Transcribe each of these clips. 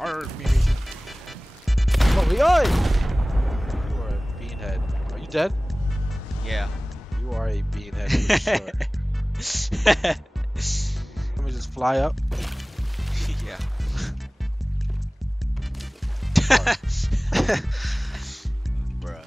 Arr, Mimi. Oh, we are. You are a beanhead. Are you dead? Yeah. You are a beanhead for sure. Let me just fly up. yeah. Bruh.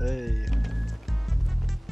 Hey.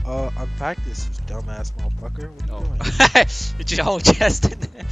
Uh, unpack this, you dumbass motherfucker. What are you Oh. doing? It's your whole chest in there.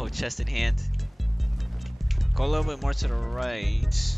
Whole chest in hand. Go a little bit more to the right.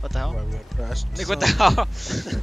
What the hell? Why we gonna? Nick, what the hell?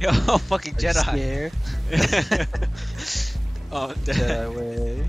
Yo, fucking Jedi. scared? oh, Jedi way.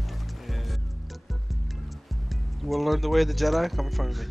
You wanna learn the way of the Jedi? Come in front of me.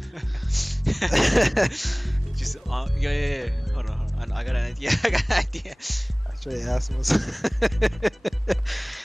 Just, uh, yeah, yeah, yeah. Hold on, hold on. I got an idea. I got an idea. Straight ass was.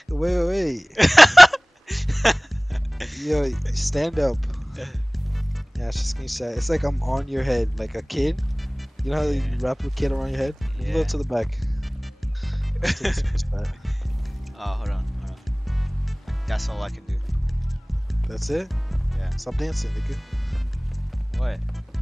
wait, wait, wait. Yo, stand up. Yeah, it's just screenshot. It's like I'm on your head, like a kid. You know how you wrap a kid around your head? A Yeah. little to the back. Oh, hold on, hold on. That's all I can do. That's it? Yeah. Stop dancing, nigga. What?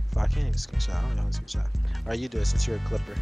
Fuck, I can't even screenshot. I don't know how to screenshot. Alright, you do it since you're a clipper.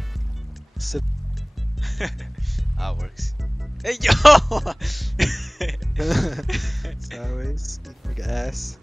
Sit. How ah, it works. Hey, yo! Sideways. An ass.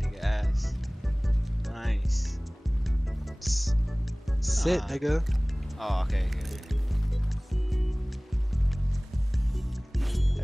Nigga ass. Nice. S- Sit, Ah. nigga. Oh, okay. okay.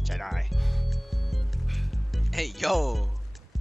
Jedi. Hey, yo!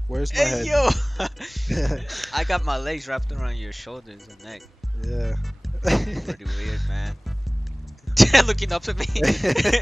Where's my Hey, head? yo! I got my legs wrapped around your shoulders and neck. yeah. Pretty weird, man. Looking up at me.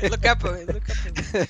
look up at me. Look up at me.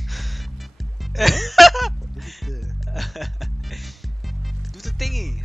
Do the thingy.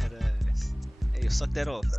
Hey, you suck that off.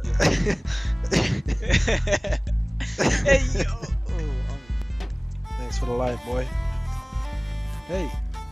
hey, yo! Oh, um, Thanks for the life, boy. Hey,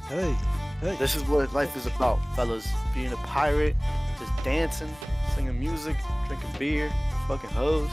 hey, hey. This is what life is about, fellas. Being a pirate, just dancing, singing music, drinking beer, fucking hoes.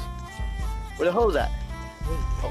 Where the hoes at? Hey,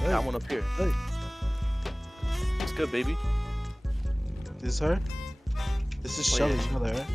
hey. Got one up here. Hey. What's good, baby? Is This her? This is Oh, Shelly, yeah. you know that, right?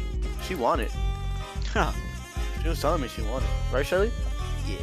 She wanted. huh. She was telling me she wanted. Right, Shelly? Yeah.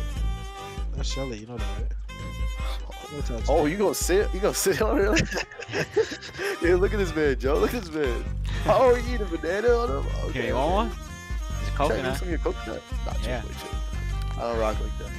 That's Shelly, you know that, right? No. Oh, you gonna sit? You gonna sit on her? yeah, look at this man, Joe. Look at this man. Oh, you eating a banana on him? Okay, Here, you want one? It's a Check coconut. some of your coconut. Chill, Yeah. chill. I don't rock like that.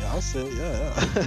Yeah, I'll sit, yeah, yeah.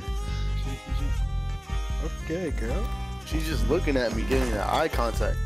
okay, girl. She's just looking at me, getting that eye contact.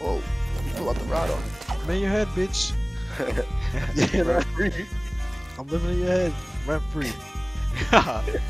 Whoa, you pull out the rod on I'm in your head, bitch. Yeah, Rent free. I'm living in your head, rent free.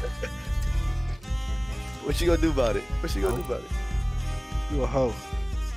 What you gonna do about it? What you gonna do about it? You a hoe.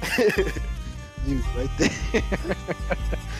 You, right there.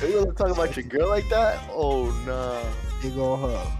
Are you gonna talk about your girl like that? Oh nah. you gonna hoe.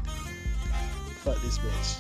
Fuck this bitch.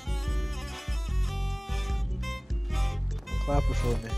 Clap it for me.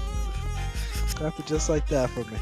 Clap it just like that for me.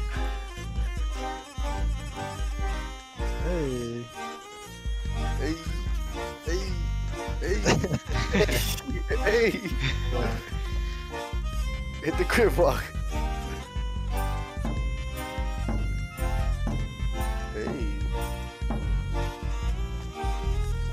Hey. Hey, hey, hey, hey, hey. Hit the crib walk. Hey.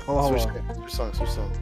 Hold on, hold Switch, on. switch song, switch song.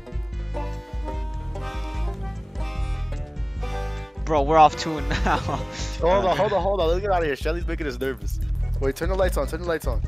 Bro, we're off tune now. Hold on, hold on, hold on. Let's get out of here. Shelly's making us nervous. Wait, turn the lights on. Turn the lights on.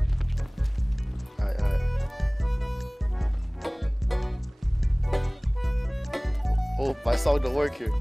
Oh, my song don't work here.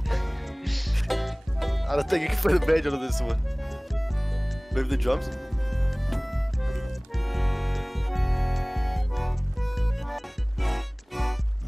I don't think you can play the banjo to this one. Maybe the drums?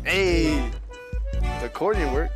Hey! The accordion worked.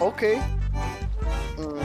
Okay. Mm.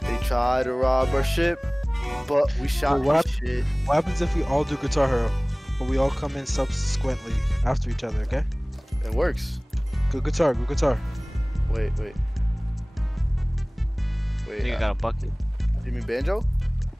They tried to rob our ship, but we shot Wait, what shit. What happens if we all do Guitar Hero, but we all come in subsequently after each other, okay? It works. Good guitar, good guitar. Wait, wait. I Wait, think I uh, got a bucket. you mean banjo?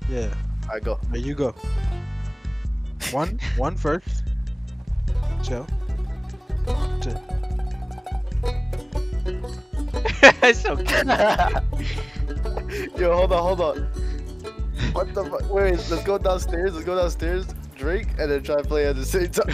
Yeah, I go. there you go. One, one first. Chill. Chill. it's so cute. Yo, hold on, hold on. What the fuck? Wait, let's go downstairs. Let's go downstairs, drink, and then try to play at the same time.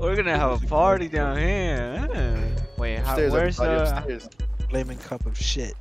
We're gonna have a party down here. huh? Wait, how, Upstairs, where's the? upstairs. Flaming cup of shit.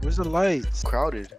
Where's the lights? Crowded.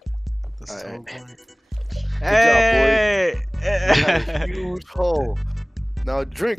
The Alright. soul point. Hey! We had a huge hole. Now drink.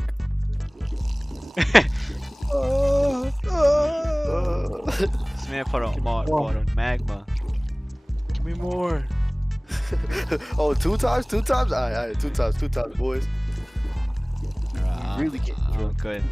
Oh, oh. Uh, this man put on, Come put on. on magma. Give me more. oh, two times, two times. All right, all right, two times, two times, boys. Uh, really can't I'm good.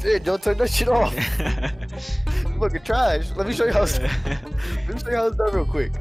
Hey, don't turn that shit off. Fucking trash. Let me show you how. It's, let me show you how it's done real quick.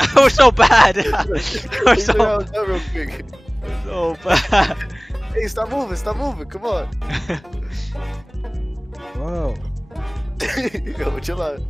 We're so bad. We're me how so, it's done real quick. so bad. Hey, stop moving, stop moving. Come on. Whoa. Yo, chill out.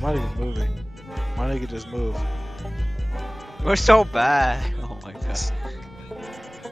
My nigga's moving. My nigga just moved. We're so bad.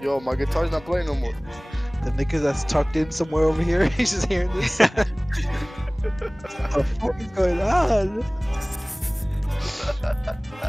Yo, my guitar's not playing no more. The nigga that's tucked in somewhere over here, he's just hearing this. what the fuck is going on?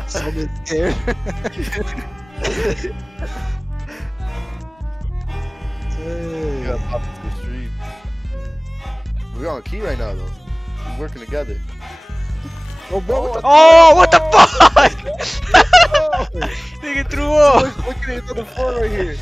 Someone's scared. We gotta Hey. pop into the stream. We're on key right now, though. We're working together. Oh, bro, what the Oh, what the fuck? Oh, Nigga threw up. look at it on the floor right here.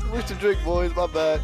Too much to drink, boys. My bad.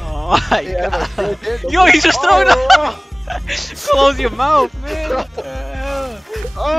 Oh my Hey, I have a god. Yo, he's just throwing Oh, up. Close your mouth, man. Oh. The hell? Oh,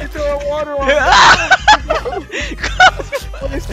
he's throwing water on me. You, This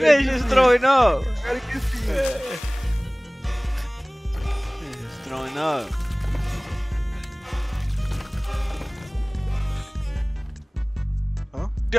man's just throwing up. I gotta get to you. He's just throwing up.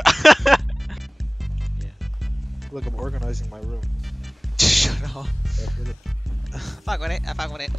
Huh? Look, I'm organizing my room. Shut up. That's what it- Fuck with it. I fuck with it.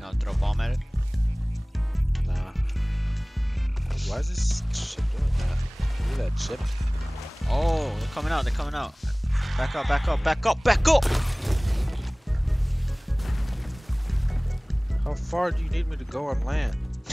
No, throw a bomb at it. Nah. Why is this ship doing that? Look at that chip. Oh, they're coming out. They're coming out. Back up, back up, back up, back up. How far do you need me to go on land?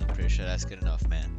I'm pretty sure that's good enough, man.